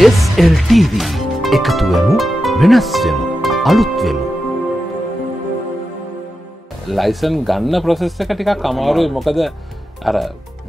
SLTV එකතුවමු වෙනස්වෙමු අලුත්වෙමු. ලයිසන් ගන්න ප්‍රොසෙස් එක ටිකක් කමාරුයි මොකද අර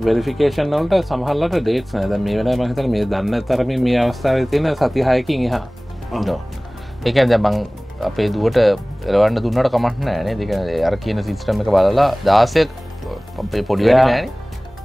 වෙරිෆිකේෂන් වලට සමහල්ලට ඩේට් නද මේ වෙන මහිතර මේ දන්න තරම මේ අවස්ථාව තියෙන සතිහයකින් එහා. ඒක දැ බං අපේ දුවට එරවන්න දුන්නට කමට නෑනේ දෙක අර කියන සිස්ටම එක බලලා දාසය අපේ පොඩි නෑන.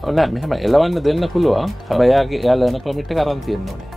ඔන්න මෙහම එලවන්න දෙන්න පුළුවන්. හැබයාගේ එයා ලන පමිට් කරන් තියෙන්න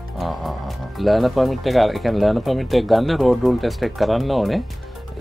ලන පමිට් එක ලන පමිට් ගන්න රෝඩරුල් ටෙස්ටෙක් කරන්න ඕනේ.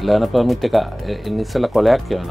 ලන පමිට් එක ඉනිස්සල කොලයක් කියවන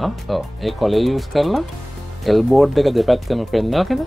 ඒ කොලේ යස් කරලා එල්බෝඩ් එක දෙපැත්තම පෙන්නාගෙන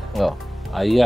අයිය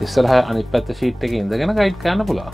ඉස්සරහ අනි පැත්ත ශීට් එක ඉඳගෙන ගයිඩ් කන්න පුලා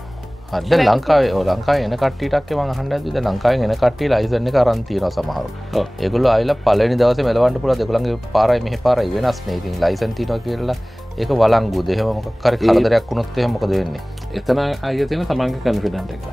හද ලංකාවේ ලංකා එන කට්ටක් ම හන්ඩ ද ලංකායි එන කට්ටි ලයිසන්න කරන්තින සමහරු ඒගුල අයිල පලනි දවස මෙලවන්ට පුල දෙකුළන්ගේ පාරයි මෙහ පාර වෙනස් නේතින් ලයිසන්තින කියලා ඒක වලංගු දෙහෙම කර කරදරයක් වුණොත්තය මොකද වෙන්නේ? එතන අය තියෙන තමන්ගේ කන්ෆිඩන්ට එක.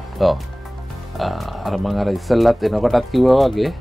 අරමං අර ඉස්සල්ලත් එනකොටත් කිව්ව වගේ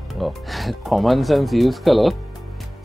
කොමන්සන් සියස් කළොත්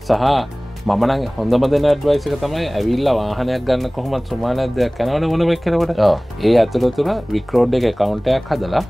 සහ මමන හොඳම දෙන ඇඩ්වයිසක තමයි ඇවිල්ල වාහනයක් ගන්න කොහොමත් සුමානයක් දෙයක් කනවන වන එක්කෙනකට ඒ ඇතුළ තුර වික්‍රෝඩ් එක කවුන්ටයක් හදලා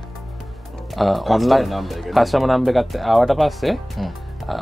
ඔන්ලයින් කශ්‍රම නම්බ එකත් ආවට පස්සේ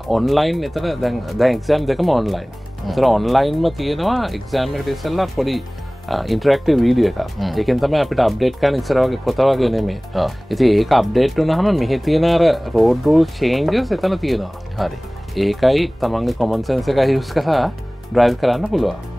ඔන්ලයින් එතන දැ එක්ෂම් දෙකම ඔන්ලයින් තර ඔන්ලයින්ම තියෙනවා එක්ෂෑම්මට ඉස්සල්ලා පොඩි ඉන්ටරක්ට වීඩිය එක ඒකෙන් තම අපිට අප්ඩේට් කන ඉස්සරවගේ පොතවගෙන මේ ඉති ඒක අප්ඩේට් වනහම මෙහෙ තියෙනර රෝඩ්ඩල් චේන්ජස් එතන තියෙනවා. හරි. ඒකයි තමන්ගේ කොමන්සන්ස එක හිස් කසා ඩ්‍රයිව් කරන්න පුළුවන්.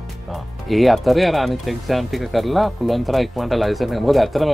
ඒ අතරේ අරනිත් එක්ෂෑම් ටික කරලා පුළුවන්තර ඉක්මට ලයිසන මොද ඇතරම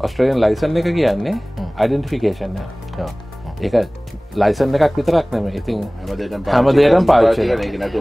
ඔස්ට්‍රේලියන් ලයිසන් එක කියන්නේ අයිඩෙන්ටිෆිකේෂන් ඒක ලයිසන් එකක් විතරක් නෙම ඉතින් හැම දේරම් පාවිච්ච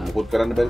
මුකුත් කරන්න බැ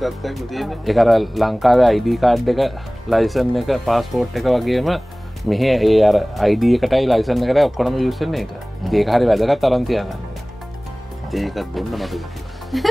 එකර ලංකාවේ අයිඩ කාඩ් එක ලයිසන් එක පාස්පෝට් එක වගේම මෙහ ඒ අර අයිඩියකටයි ලයිසන්න එකට ඔක්කොනම යුසන්නේ එක දේකාරි වැදගත් තරන්තියගන්න ඒකත් බොන්න මතු මම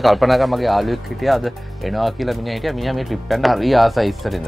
කල්පනක මගේ ආලුවක් හිටිය අද එනවා කියලා මිනි හිටිය. මිය මේ ටිප්පැන්ට හරි ආස ඉස්සරින්ද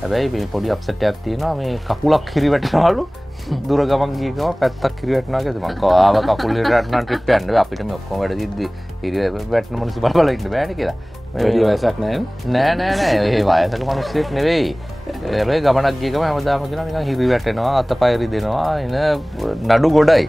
හැබැයි මේ පොඩි අපසට ඇත්තිනවා මේ කකුලක් කිරිවැටනවාලු දුර ගමන් ගීකම පැත්තක් කිරිවටනාගේ මක ආව කකුල් රටන ටිප් ඇන්ඩ අපිට මේ ඔක්කොම වැඩ දිද හිර වැටන මනසු බලඉන්න බෑන කියලා. වැඩි වයසක් නෑ. නෑ නෑ නෑ. ඒ වයසක මනුස්සෙක් නෙවෙයි. ඇබයි ගමනක් ගේකම හැමදාම කියෙන නික හිරි වැටෙනවා අත පයිරි දෙනවා එන නඩු ගොඩයි.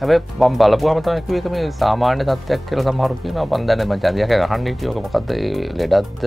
හැබ බම් බලපු හමතමැකුව එක මේ සාමාන්‍ය තත්වයක් කියල සමහරුකින පන්දන්න ම ජදයක ගහන්ඩිටියෝක මොකක්ද ලෙඩත්ද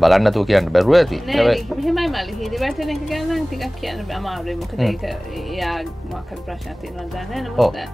බලන්නතු කියන්න බැරුව ඇති. මෙමයි මල හිදි වැටන එක ගන්න ටිකක් කියන්න බමාරේ මොකද ඒක එයා මකල් ප්‍රශ්නතිය නොදන්න නමුද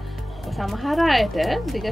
සමහර අයට දිග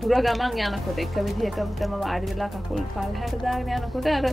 දුර ගමන් යනකොට එක විදිහකටම වාඩි වෙලා කකුල් පල් හැටදාගෙන යනකොට අර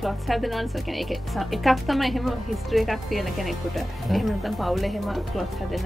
පලොස් හැදනන්ස කෙන එක එකක් තම එහෙම හිස්ට්‍රිය එකක් තියෙන කෙනෙකුට. එහෙමතම් පවුල එහෙම පලොස් හැදෙන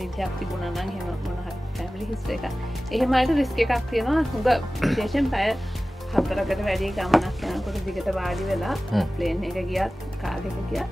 විද්‍යක් තිබුණනං හෙම මොනහ පැමිලි හිස්ට එක එහෙමයට රිස්ක එකක්. තියෙනවා. හුඟ විශේෂෙන් පැය හතරකට වැඩි ගමනක් යනකොට දිගට වාඩි වෙලා ප්ලේන් එක ගියත් කාගක ගිය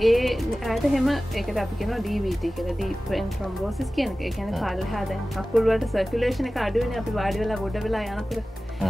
ඒ ඇයට හෙම එක අපි කියෙන ඩීවිට කියල. ඩීපෙන් ්‍රම්බෝසිස් කියන එක. ගැන පල් හද කකුල්වට සර්කුලේෂන එක අඩුවන අපි වාඩි වෙලා ගොඩ වෙලා යනකට.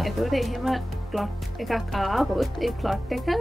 එතවට එහෙම කලොට් එකක් ආවොත් ඒ කලොට් එක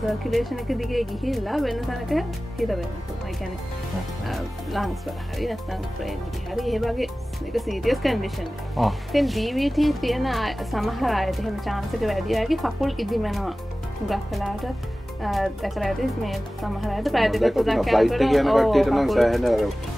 සර්කිලේෂන එක දිගේ ගිහිල්ලා වෙන තැනක හිරවෙන්න ගැන ලංස් වල හරි නැත්තන් ප්‍රේන් හරි ඒ වගේ එක සීරියස් කන්ඩිෂන් තෙන් DVT තියෙන සමහර අයට එහෙම චාන්සක වැඩියගේ කකුල් ඉදිමෙනවා. ගක් කලාට දැකර ඇති මේ කටට නම් සෑහන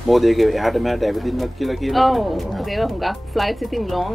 මෝදේක එහට මෑට ඇවිදින්නත් කියලා කියන දේ හුඟක් ෆලයි් සිතින් ලෝන්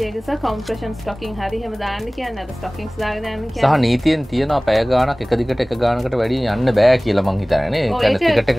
ඒකස කොම්ප්‍රෂන් ස්ටොකින් හරි හම දාන්න කියන්න ස්ටොකින් දාගන්න සහ නීතියෙන් තියෙන පෑගානක් එකදිකට එක ගානකට වැඩි යන්න බෑ කියල මං හිතනේ කට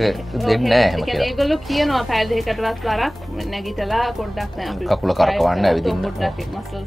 දෙන්න ඒගොල්ලු කියනවා පැදකටවත් වරක් නැගිටලා පොඩ්ඩක් කකුල කරකවන්න ඇවිදින්න. මසල්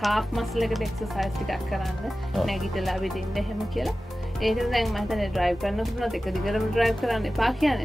කාප් මස්ලකට එක්සසයිස්ටිකක් කරන්න නැගිටලා විදින්න. හෙම කරම කියලා. ඒක දැන් මතන ඩ්‍රයි් කරන්න පුන එක දිගරම ඩ්‍රයි් කරන්න එපා කියනන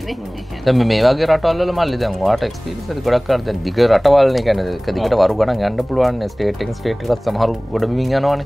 මේ වගේ රටවල්ල මල්ලි දැන් වාට එක්ස්පිරිස ගොඩක් කරද දිග රටවල්න කැන දිකට වරු ගන ගන්න පුළුවන් ස්ටේටක් ස්ටේටකත් සමහරු ගොඩබින් යනවාන.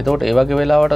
එතවට ඒවගේ වෙලාවට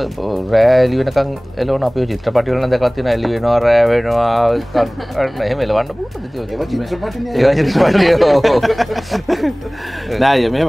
රෑලිවෙනකං එලවන අප චිත්‍රපටිවලන දැකත්තින එලිවෙනවා රෑවෙනවා එහෙම එලවන්න නෑ මෙමයි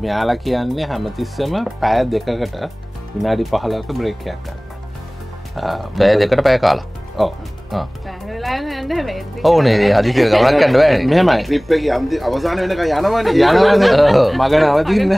මෙයාලා කියන්නේ හැමතිස්සම පැය දෙකකට විනාඩි පහලක බ්‍රේකයක් ගන්න. බෑ දෙකට පෑ කාලා. ඕ ඕනේ අධික ගමනක් කන්න බෑ මෙමයි ්‍රිප් එක අන්ති අවසාන වෙනක යනවන. යන මගන අවතින්න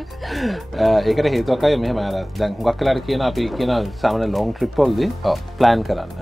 ඒකට හේතුවකයි මෙහම අර දැන් හුගක් කලාට කියන අපි කියන සාමන ලොං ට්‍රිප්පොල්දි ඔව්. ප්ලෑන් කරන්න.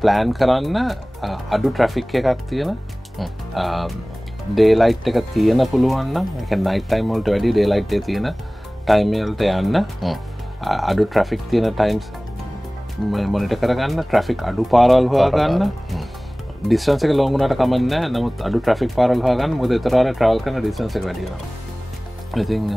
ප්ලෑන් කරන්න අඩු ට්‍රෆික් එකක් තියෙන ඩේලයිට් එක තියෙන පුළුවන්න එක නයිට ටයිමල්ට වැඩි ඩේලයිට් තියෙන ටයිමල්ට යන්න. අඩු ට්‍රෆික් තියෙන ටයිම්ස් මොනිට කරගන්න ට්‍රෆික් අඩු පාරල් හවා ගන්න. ඩිස්ටන්සක ලොංගුණට කමන්න නමුත් අඩු ට්‍රෆික් පාරල් හගන්න මුද එතරර ට්‍රවල් කන ඩිසන්ස වැඩියෙන ඉතින්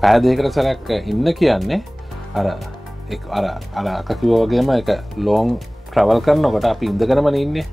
පෑදේකර සැරක් ඉන්න කියන්නේ අර අර අර අකකිවෝගේම එක ලෝං ට්‍රවල් කරනකොට අපි ඉඳගෙනම ඉන්නේ.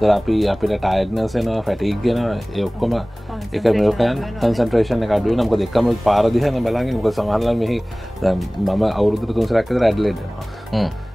දර අපි අපිට ටයිඩ්නසෙනවා ෆැටික් ගෙන ඒ ඔක්කොම එක මේකන් කන්සන්ට්‍රේෂන එක අඩුව නමක දෙක්කම පාරදිහන බලගින් මොක සමහල්ල මෙහි මම අවුරුදු තුන්සරක්කද ඇඩලෙඩනවා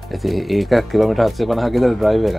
ඇති ඒක කිලමිට හත්සේ පනහගෙද ඩ්‍රයිව එක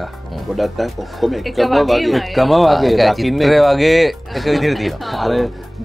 ගොඩත් ඔක්කොම එක එකම වගේමයි. වගේ. එකම වගේ එක විදිර තියෙන අර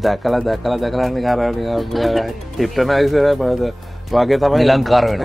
දැකලා දැකලා දැකරන්න කාර හිප්ටනයිසර පද වගේ තමයි. නිලංකාර වෙන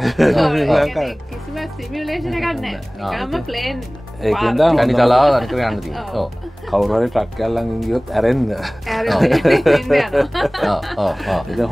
ඒකෙන්ද තනි තලා අනිකර යන්න කවුරහරි ට්‍රක් කල්ලං ගියොත් ඇරෙන්න්න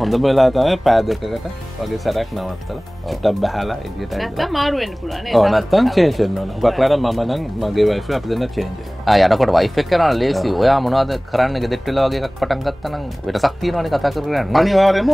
හොඳ වෙලා තමයි පෑදකකට වගේ සැරක් නවත්තල ටක් බැහලා ඉදිට මාරුවෙන් පුලන ඕනත්තම් චේෂන් ඕන. ගක්ලට මනං මගේ වයිෆ අප දෙන්න චේන්ජ යනකොට වයිෆ කරන ලේසි. ඔයා මොනාද කරන්න ගෙදෙට්ටල වගේ එකක් පටන් ගත්තනම් වෙට සක්තියනවාන කතා කරන්න අනිවාරයම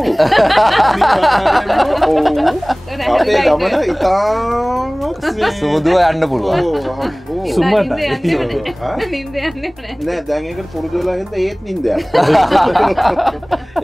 අපේ ගමන ඉතාමත් සූදුව යන්න පුළුවන්. යන්න නෑ දැන්කට පුරුදුලා හිද ඒත් නින්ද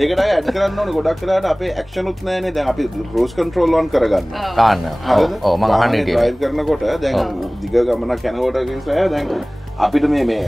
ඒකට ඇඩ් කරන්න ඕන. ගොඩක් කලාට අපේ ක්ෂනුත් නෑනේ දැන් අපි රෝස් කන්ට්‍රෝල්ලොන් කරගන්න. කාන්න ඕ මහන්න කරනකොට දැන් දිග ගමන කැනකොටකින් සෑ දැන් අපිට මේ මේ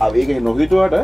අවේක නොහිතුවට.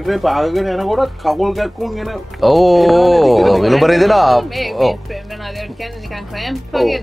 ක්ටේ පාගෙන යනකොටත් කකුල් කැක්කුම් ගෙන ඕ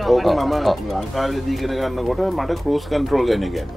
ඕක මම ලංකාල දීගෙන ගන්නකොට මට කරස් කන්ට්‍රෝල් ගැන ගන්න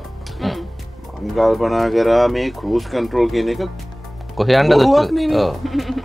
මංගල්පනා කරා මේ කරස් කන්ට්‍රෝල් කියන එක.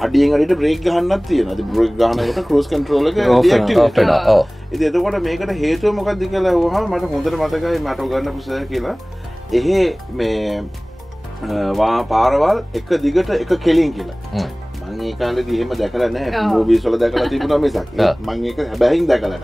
අඩියෙන් අඩට බ්‍රේක් ගහන්නත් තියෙන බ්‍රක් ගානකට කරස් කන්ට්‍රෝල එතකොට මේකට හේතුව මොකක්දි කියලා හහ මට හොඳට මතකයි මට ගන්න පුසය කියලා එහෙ මේ වා පාරවල් එක දිගට එක කෙලින් කියලා. මං ඒකාල දිහෙම දැකලන ඔව්. මෝබිස්වල දැකලා තිබුණ මිසක්. මං එක හැබැහින් දැකලන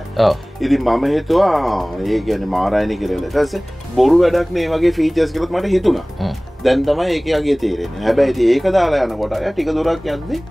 ඉති මම හිතුවා ඒ ගැන මාරයනි කරල ටස බොරු වැඩක් මේ වගේ ෆීචස් කරත් මට හිතුණා. දැන් තමයි ඒකගේ තේරෙන හැබැයි ඒක දාලා යනකොට අය ටික දුරක් යද්දි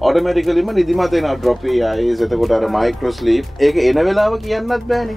ඔටමටිකලිම නිදිමතෙන ඩ්‍රොපී අයි සතකොට අර මයිකරෝස් ලීප් ඒක එන වෙලාව කියන්නත් බෑනි.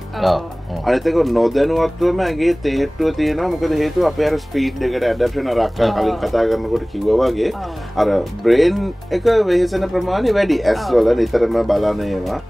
අනතක නොදැනුවත්වම ඇගේ තේට්ටුව තියෙන මොකද හේතු අප අර ස්පීඩ් එකට ඇඩප්ෂන රක්කා කලින් කතා කරනකොට කිව්වගේ අර බ්‍රේන් එක වෙහෙසන ප්‍රමාණය වැඩි. ඇස්වල නිතරම බලනයවා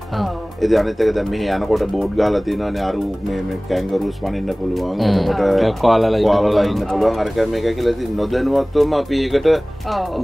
එද අනතක දැ මේ යනකොට බෝඩ් ගාල තිනන අරු මේ කැංගරුස් පනින්න පුළුවන්. එතකොට කාලල වාවලා ඉන්න පුළුවන්. අරක මේ එක කියලති නොදැනුවත්වම අපි ඒකට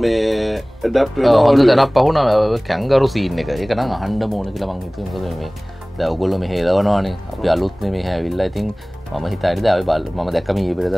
මේ ඩප් හොඳ තැනක් පහුණ. කැංගරු සීන් එක. එකන අහන්ඩ මෝන කියල මං හිතු ද මේ දවගොල්ල මෙහේ දවනවානේ අපි අලුත්න මේ හැවිල්ල ඉතින් මම හිතාරිද බල් ම දැකම ඒබෙරද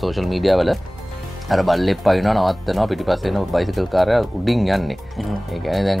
සෝෂල් මීඩිය වල අර බල්ලෙ පයින නවත්තනවා පිටි පස්සෙන බයිසිකල් කාරය උඩින් යන්නේ. ඒගැන දැන්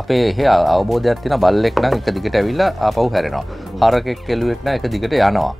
අපේ එහ අවබෝධයක් තින බල්ලෙක් නම් එක දිගට ඇවිල්ලා ආපව් හැරෙනවා. හරකෙක් කෙලුවෙක්න එක දිගට යනවා.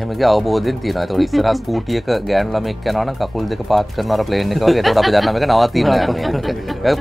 එහමගේ අවබෝධෙන් තින ත ඉස්සර ස්කූටියක ගෑන් ලමෙක් යනවන කකුල් දෙක පාත් කරනවර ප්ලේන් එක ට අපි දන්නම එක නවතින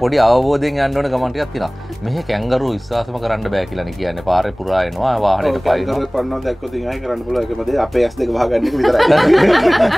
පොඩි අවබෝධයෙන් යන්නවන ගමන්ටයක් තින මෙහ කැංගරු විශවාසම කරන්න බෑ කියලන කියන්න. පාර පුරායනවා වාහනට පයින පන්න දැක්ක යි කරන්න පුල එකමද අපේ ඇස් දෙක වාගන්න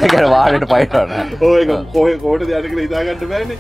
විතර වාහනට පයිටන ඕක කොහ කෝට දයටක ඉතාගන්න බෑන.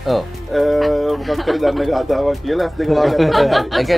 මොකක්කර දන්න ගතාවක් කියලා ඇස් දෙක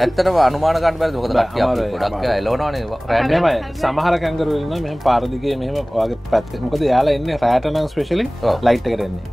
ඇත්තට අනුමානකට බැ මොකද ගොඩක් එලවනනේ රැන්මයි සමහර කැංගරුන්න මෙම පාරදිගේ මෙහම වගේ පැත්ත. මොකද යාලා එන්න රෑටනං ස්පේශලි. ලයිට් කරන්නේ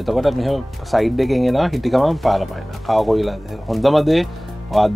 එතකොට මෙහම සයිඩ් එකෙන් එෙන හිටිකමම් පාරපයින කාවකොයිලාද හොඳමදේ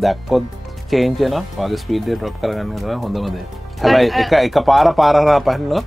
දැක්කොත් චේන්චන වගේ ස්පීඩ ඩ්‍රොප් කරගන්න හොඳමදේ හැබයි එක එක පාර පාරහරා පහන්නොත්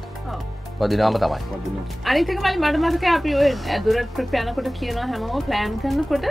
පදිනාම තමයි. අනිතක මලි මට මතක අපි ඔය ඇදුරට ප්‍රපයනකොට කියනවා හැමෝ ප්ලෑන් කරනකොට.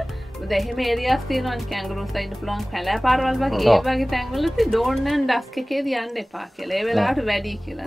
දෙහෙම ඒරියස් තියනවන් කැංගරු සයිඩ පුලොන් කැල පාරවල් වගේ ඒ වගේ තැන්වලති ඩෝන්නන් ඩස්කකේ යන්න එපා කියලා. ඒ වෙලාට වැඩි කියලා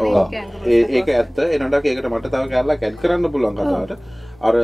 ඒක ඇත්ත. එනට ඒකට මට තව කැල්ලා කැඩ් කරන්න පුළුවන් කතාවට. අර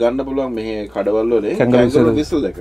ගන්න පුළුවන් මෙහ කඩවල්ලෝලේ කැංගරු විස්සල් දෙක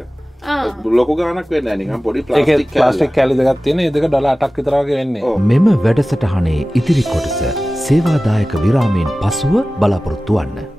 ලොක ගානක් වෙන්න නිකම් පොඩි එක ප්ලාස්ටික් කැලි දෙගත් තියෙන එදක ඩොල අටක් විතරගේ වෙන්නේ. මෙම වැඩසටහනේ ඉතිරි කොටස සේවාදායක විරාමයෙන් පසුව බලාපොරොත්තු වන්න.